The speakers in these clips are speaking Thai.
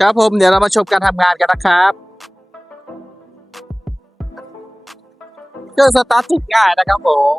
ครับผมเดี๋ยวเรามาชมการทำงานกันนะครับเครื่องสตาร์ทติดง่ายนะครับผม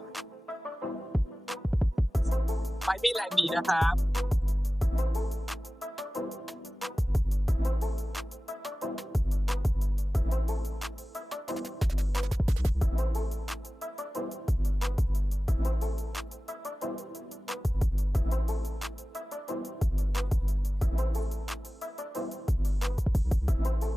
ไฟมีแรงดีนะครับ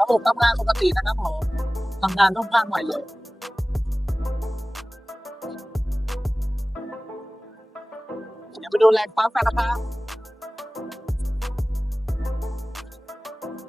ระบบทำงานปกตินะครับผมทำงานต้องข้างใหม่เลยเดี๋ยวไปดูแรงปั๊มกันนะครับ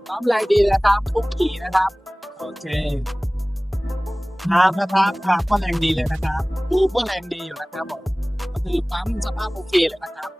ปั๊มแรงดีนะครับทุกขี่นะครับ โอเคครับนะครับครับก็แรงดีเลยนะครับดูก็แรงดีอยู่นะครับผมก็คือปั๊มสภาพโอเคเลยนะครับ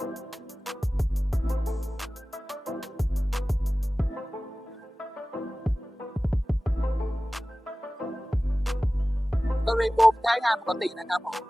ก็เป็นโปรใช้งานปกตินะครับผม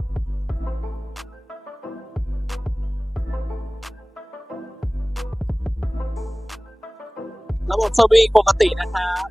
ระบบสวิงปกตินะครับ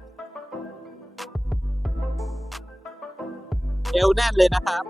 เอวแน่นเลยนะครับ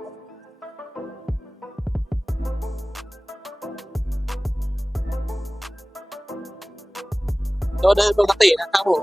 ตัวเดินปกตินะครับผม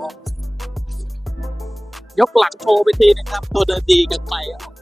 ยกหลังโชว์ไปทีนะครับ ตัวเดินดีกันไปครับ